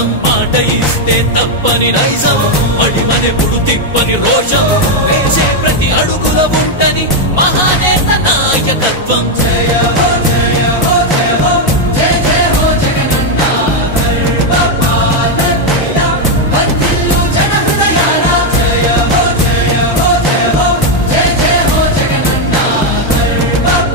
రక్తం పాట ఇస్తే తప్పని నైజం మడిమనెప్పుడు తిప్పని రోషం. వేసే ప్రతి అడుగుల ఉంటని మహానేత నాయకత్వం. జయ